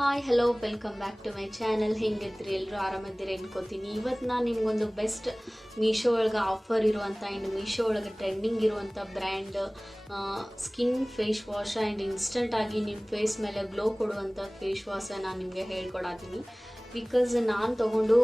Hi hello welcome back to my channel ಹೆಂಗಿದ್ರಿ? ಎಲ್ಲರೂ ಆರಾಮದಿರಿ ಅನ್ಕೋತೀನಿ. ಇವತ್ತು ನಾನು ನಿಮ್ಗೊಂದು ಬೆಸ್ಟ್ ಮೀಶೋ ಒಳಗೆ ಆಫರ್ ಇರುವಂಥ ಆ್ಯಂಡ್ ಮೀಶೋ ಒಳಗೆ ಟ್ರೆಂಡಿಂಗ್ ಇರುವಂಥ brand skin face wash and ಇನ್ಸ್ಟಂಟಾಗಿ ನಿಮ್ಮ ಫೇಸ್ ಮೇಲೆ ಗ್ಲೋ ಕೊಡುವಂಥ ಫೇಸ್ ವಾಶ ನಾನು ನಿಮಗೆ ಹೇಳ್ಕೊಡಾತೀನಿ. ಬಿಕಾಸ್ ನಾನು ತೊಗೊಂಡು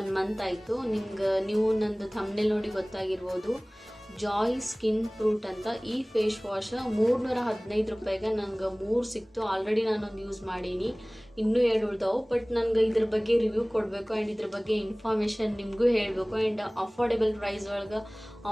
ಒನ್ ಮಂತ್ ಆಯಿತು. ನಿಮ್ಗೆ, ನೀವು ನಂದು ಥಂಬ್ನೇಲ್ ನೋಡಿ ಗೊತ್ತಾಗಿರ್ಬೋದು. ಜಾಯ್ ಸ್ಕಿನ್ ಫ್ರೂಟ್ ಅಂತ ಈ ಫೇಸ್ ವಾಶ್ ಮೂರ್ನೂರ ಹದಿನೈದು ರೂಪಾಯಿಗೆ ನನಗೆ ಮೂರು ಸಿಕ್ತು. ಆಲ್ರೆಡಿ ನಾನೊಂದು ಯೂಸ್ ಮಾಡೀನಿ. ಇನ್ನೂ ಎರಡು ಉಳ್ದವು. ಬಟ್ ನನಗೆ ಇದ್ರ ಬಗ್ಗೆ ರಿವ್ಯೂ ಕೊಡಬೇಕು ಆ್ಯಂಡ್ ಇದ್ರ ಬಗ್ಗೆ ಇನ್ಫಾರ್ಮೇಷನ್ ನಿಮಗೂ ಹೇಳಬೇಕು. ಆ್ಯಂಡ್ ಅಫೋರ್ಡೆಬಲ್ ಪ್ರೈಸ್ ಒಳಗೆ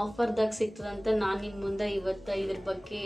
ಆಫರ್ದಾಗ ಸಿಗ್ತದಂತ ನಾನು ನಿಮ್ಮ ಮುಂದೆ ಇವತ್ತು ಇದ್ರ ಬಗ್ಗೆ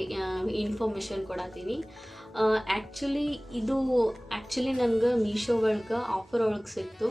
ಇನ್ಫಾರ್ಮೇಷನ್ ಕೊಡತ್ತೀನಿ ಆ್ಯಕ್ಚುಲಿ ಇದು ಆ್ಯಕ್ಚುಲಿ ನನಗೆ ಮೀಶೋ ಒಳಗೆ ಆಫರ್ ಒಳಗೆ ಸಿಕ್ತು.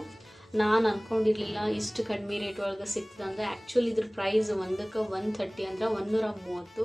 ನಾನು ಅಂದ್ಕೊಂಡಿರಲಿಲ್ಲ ಇಷ್ಟು ಕಡಿಮೆ ರೇಟ್ ಒಳಗೆ ಸಿಗ್ತದೆ ಅಂದರೆ ಆ್ಯಕ್ಚುಲಿ ಇದ್ರ ಪ್ರೈಸ್ ಒಂದಕ್ಕೆ ಒನ್ ಥರ್ಟಿ ಅಂದ್ರೆ ಒಂದೂರ ಮೂವತ್ತು.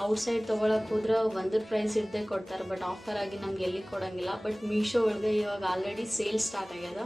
ಔಟ್ಸೈಡ್ ತೊಗೊಳಕ್ಕೆ ಹೋದ್ರೆ ಒಂದ್ರ ಪ್ರೈಸ್ ಇದ್ದೇ ಕೊಡ್ತಾರೆ ಬಟ್ ಆಫರ್ ಆಗಿ ನಮ್ಗೆ ಎಲ್ಲಿ ಕೊಡೋಂಗಿಲ್ಲ. ಬಟ್ ಮೀಶೋ ಒಳಗೆ ಇವಾಗ ಆಲ್ರೆಡಿ ಸೇಲ್ ಸ್ಟಾರ್ಟ್ ಆಗ್ಯದ.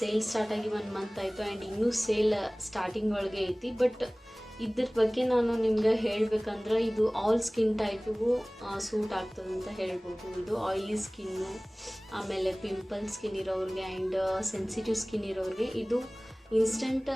ಸೇಲ್ ಸ್ಟಾರ್ಟ್ ಆಗಿ ಒನ್ ಮಂತ್ ಆಯಿತು ಆ್ಯಂಡ್ ಇನ್ನೂ ಸೇಲ್ ಸ್ಟಾರ್ಟಿಂಗ್ ಒಳಗೆ ಐತಿ. ಬಟ್ ಇದ್ರ ಬಗ್ಗೆ ನಾನು ನಿಮ್ಗೆ ಹೇಳಬೇಕಂದ್ರೆ ಇದು ಆಲ್ ಸ್ಕಿನ್ ಟೈಪಿಗೂ ಸೂಟ್ ಆಗ್ತದೆ ಅಂತ ಹೇಳ್ಬೋದು. ಇದು ಆಯಿಲಿ ಸ್ಕಿನ್ನು ಆಮೇಲೆ ಪಿಂಪಲ್ ಸ್ಕಿನ್ ಇರೋರಿಗೆ ಆ್ಯಂಡ್ ಸೆನ್ಸಿಟಿವ್ ಸ್ಕಿನ್ ಇರೋರಿಗೆ ಇದು instant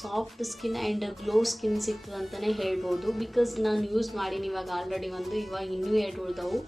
soft skin and glow skin ಸಿಗ್ತದೆ ಅಂತಲೇ ಹೇಳ್ಬೋದು. ಬಿಕಾಸ್ ನಾನು ಯೂಸ್ ಮಾಡೀನಿ ಇವಾಗ ಆಲ್ರೆಡಿ ಒಂದು, ಇವಾಗ ಇನ್ನೂ ಎರಡು ಉಳ್ದವು.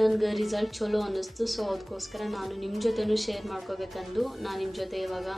ನನಗೆ ರಿಸಲ್ಟ್ ಚಲೋ ಅನ್ನಿಸ್ತು. ಸೊ ಅದಕ್ಕೋಸ್ಕರ ನಾನು ನಿಮ್ಮ ಜೊತೆನೂ ಶೇರ್ ಮಾಡ್ಕೋಬೇಕಂದು. ನಾನು ನಿಮ್ಮ ಜೊತೆ ಇವಾಗ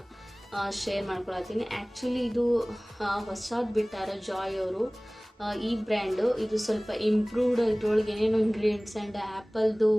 ಶೇರ್ ಮಾಡ್ಕೊಳತ್ತೀನಿ. ಆ್ಯಕ್ಚುಲಿ ಇದು ಹೊಸದು ಬಿಟ್ಟಾರ ಜಾಯ್ ಅವರು. ಈ ಬ್ರ್ಯಾಂಡು ಇದು ಸ್ವಲ್ಪ ಇಂಪ್ರೂವ್ಡ್ ಇದ್ರೊಳಗೆ ಏನೇನು ಇಂಗ್ರೀಡಿಯೆಂಟ್ಸ್ ಆ್ಯಂಡ್ ಆ್ಯಪಲ್ದು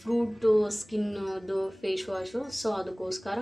ಫ್ರೂಟು ಸ್ಕಿನ್ದು ಫೇಸ್ ವಾಶು ಸೊ ಅದಕ್ಕೋಸ್ಕರ.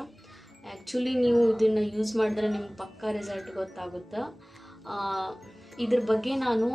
ಆ್ಯಕ್ಚುಲಿ ನೀವು ಇದನ್ನು ಯೂಸ್ ಮಾಡಿದ್ರೆ ನಿಮ್ಗೆ ಪಕ್ಕಾ ರಿಸಲ್ಟ್ ಗೊತ್ತಾಗುತ್ತೆ? ಇದ್ರ ಬಗ್ಗೆ ನಾನು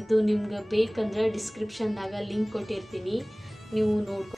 ಇದು ನಿಮ್ಗೆ ಬೇಕಂದ್ರೆ ಡಿಸ್ಕ್ರಿಪ್ಷನ್ದಾಗ ಲಿಂಕ್ ಕೊಟ್ಟಿರ್ತೀನಿ. ನೀವು ನೋಡ್ಕೊ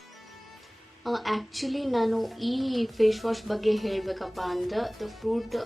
ಆ್ಯಕ್ಚುಲಿ ನಾನು ಈ ಫೇಸ್ ವಾಶ್ ಬಗ್ಗೆ ಹೇಳಬೇಕಪ್ಪ ಅಂದ್ರೆ ದ ಫ್ರೂಟ್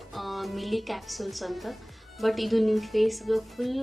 ಮಿಲಿ ಕ್ಯಾಪ್ಸೂಲ್ಸ್ ಅಂತ. ಬಟ್ ಇದು ನಿಮ್ಮ ಫೇಸ್ಗೆ ಫುಲ್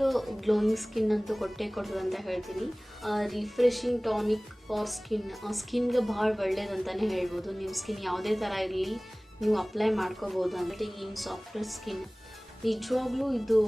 ಗ್ಲೋಯಿಂಗ್ ಸ್ಕಿನ್ ಅಂತೂ ಕೊಟ್ಟೆ ಕೊಡ್ತದೆ ಅಂತ ಹೇಳ್ತೀನಿ. ರಿಫ್ರೆಶಿಂಗ್ ಟಾನಿಕ್ ಫಾರ್ ಸ್ಕಿನ್ ಸ್ಕಿನ್ಗೆ ಭಾಳ ಒಳ್ಳೇದಂತಲೇ ಹೇಳ್ಬೋದು. ನಿಮ್ಮ ಸ್ಕಿನ್ ಯಾವುದೇ ಥರ ಇರಲಿ, ನೀವು ಅಪ್ಲೈ ಮಾಡ್ಕೋಬೋದು ಅಂದರೆ ಇನ್ ಸಾಫ್ಟ್ವೇರ್ ಸ್ಕಿನ್ ನಿಜವಾಗ್ಲೂ ಇದು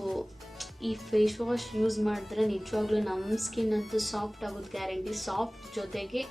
ಈ ಫೇಸ್ ವಾಶ್ ಯೂಸ್ ಮಾಡಿದ್ರೆ ನಿಜವಾಗ್ಲೂ ನಮ್ಮ ಸ್ಕಿನ್ ಅಂತೂ ಸಾಫ್ಟ್ ಆಗೋದು ಗ್ಯಾರಂಟಿ ಸಾಫ್ಟ್ ಜೊತೆಗೆ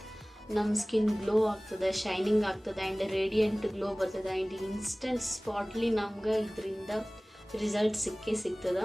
ನಮ್ಮ ಸ್ಕಿನ್ ಗ್ಲೋ ಆಗ್ತದೆ ಶೈನಿಂಗ್ ಆಗ್ತದೆ ಆ್ಯಂಡ್ ರೇಡಿಯಂಟ್ ಗ್ಲೋ ಬರ್ತದೆ ಆ್ಯಂಡ್ ಇನ್ಸ್ಟೆಂಟ್ ಸ್ಪಾಟ್ಲಿ ನಮ್ಗೆ ಇದರಿಂದ ರಿಸಲ್ಟ್ ಸಿಕ್ಕೇ ಸಿಗ್ತದೆ.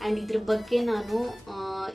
ಆ್ಯಂಡ್ ಇದ್ರ ಬಗ್ಗೆ ನಾನು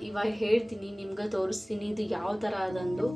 ಇವಾಗ ಹೇಳ್ತೀನಿ, ನಿಮ್ಗೆ ತೋರಿಸ್ತೀನಿ, ಇದು ಯಾವ ಥರ ಅದಂದು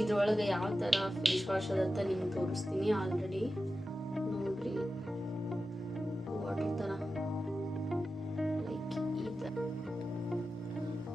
ಇದ್ರೊಳಗೆ ಯಾವ ಥರ ಫೇಸ್ ವಾಶ್ ಅದಂತ ನಿಮ್ಗೆ ತೋರಿಸ್ತೀನಿ ಆಲ್ರೆಡಿ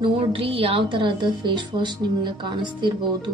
ನೋಡ್ರಿ ಯಾವ ಥರದ ಫೇಸ್ ವಾಶ್ ನಿಮ್ಗೆ ಕಾಣಿಸ್ತಿರ್ಬೋದು.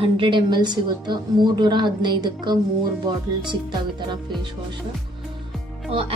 ಹಂಡ್ರೆಡ್ ಎಂ ಎಲ್ ಸಿಗುತ್ತೆ? ಮೂರ್ನೂರ ಹದಿನೈದಕ್ಕೆ ಮೂರು ಬಾಟಲ್ ಸಿಗ್ತಾವೆ ಥರ ಫೇಸ್ ವಾಶ್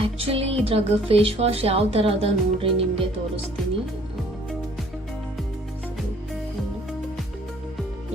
ಆ್ಯಕ್ಚುಲಿ ಇದ್ರಾಗ ಫೇಸ್ ವಾಶ್ ಯಾವ ಥರ ಅದ ನೋಡ್ರಿ ನಿಮಗೆ ತೋರಿಸ್ತೀನಿ.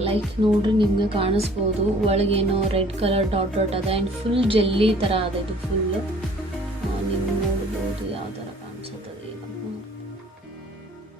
ಲೈಕ್ ನೋಡ್ರಿ ನಿಮ್ಗೆ ಕಾಣಿಸ್ಬೋದು. ಒಳಗೇನೋ ರೆಡ್ ಕಲರ್ ಡಾಟ್ ಡಾಟ್ ಅದ. ಆ್ಯಂಡ್ ಫುಲ್ ಜೆಲ್ಲಿ ಥರ ಅದ ಇದು ಫುಲ್ ನೀವು ನೋಡ್ಬೋದು ಯಾವ ಥರ ಕಾಣಿಸುತ್ತದೆ.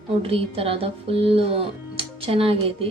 ನೋಡ್ರಿ ಈ ಥರದ ಅದ ಫುಲ್ ಚೆನ್ನಾಗೈತಿ.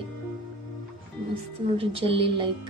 ಮಸ್ತ್ ನೋಡ್ರಿ ಜಲ್ಲಿ ಲೈಕ್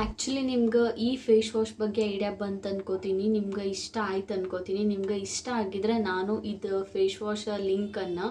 ಆ್ಯಕ್ಚುಲಿ ನಿಮ್ಗೆ ಈ ಫೇಸ್ ವಾಶ್ ಬಗ್ಗೆ ಐಡಿಯಾ ಬಂತು ಅನ್ಕೋತೀನಿ. ನಿಮ್ಗೆ ಇಷ್ಟ ಆಯ್ತು ಅನ್ಕೋತೀನಿ. ನಿಮ್ಗೆ ಇಷ್ಟ ಆಗಿದ್ರೆ ನಾನು ಇದು ಫೇಸ್ ವಾಶ ಲಿಂಕನ್ನು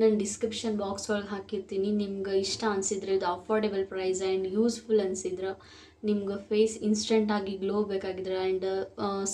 ನಾನು ಡಿಸ್ಕ್ರಿಪ್ಷನ್ ಬಾಕ್ಸ್ ಒಳಗೆ ಹಾಕಿರ್ತೀನಿ. ನಿಮ್ಗೆ ಇಷ್ಟ ಅನಿಸಿದ್ರೆ ಇದು ಅಫೋರ್ಡೆಬಲ್ ಪ್ರೈಸ್ ಆ್ಯಂಡ್ ಯೂಸ್ಫುಲ್ ಅನಿಸಿದ್ರೆ ನಿಮ್ಗೆ ಫೇಸ್ ಇನ್ಸ್ಟೆಂಟಾಗಿ ಗ್ಲೋ ಬೇಕಾಗಿದ್ರೆ ಆ್ಯಂಡ್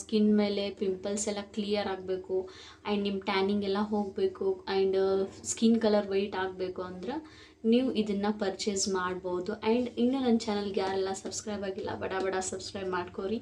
ಸ್ಕಿನ್ ಮೇಲೆ ಪಿಂಪಲ್ಸ್ ಎಲ್ಲ ಕ್ಲಿಯರ್ ಆಗಬೇಕು ಆ್ಯಂಡ್ ನಿಮ್ಮ ಟ್ಯಾನಿಂಗ್ ಎಲ್ಲ ಹೋಗಬೇಕು ಆ್ಯಂಡ್ ಸ್ಕಿನ್ ಕಲರ್ ವೈಟ್ ಆಗಬೇಕು ಅಂದ್ರೆ ನೀವು ಇದನ್ನು ಪರ್ಚೇಸ್ ಮಾಡ್ಬೋದು ಆ್ಯಂಡ್ ಇನ್ನು ನನ್ನ ಚಾನಲ್ಗೆ ಯಾರೆಲ್ಲ ಸಬ್ಸ್ಕ್ರೈಬ್ ಆಗಿಲ್ಲ, ಬಡ ಬಡ ಸಬ್ಸ್ಕ್ರೈಬ್ ಮಾಡ್ಕೋರಿ.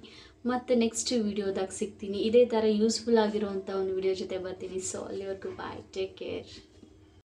ಮತ್ತು ನೆಕ್ಸ್ಟ್ ವೀಡಿಯೋದಾಗ ಸಿಗ್ತೀನಿ. ಇದೇ ಥರ ಯೂಸ್ಫುಲ್ ಆಗಿರುವಂಥ ಒಂದು ವಿಡಿಯೋ ಜೊತೆ ಬರ್ತೀನಿ. ಸೊ ಅಲ್ಲಿವರೆಗೂ ಬಾಯ್ ಟೇಕ್ ಕೇರ್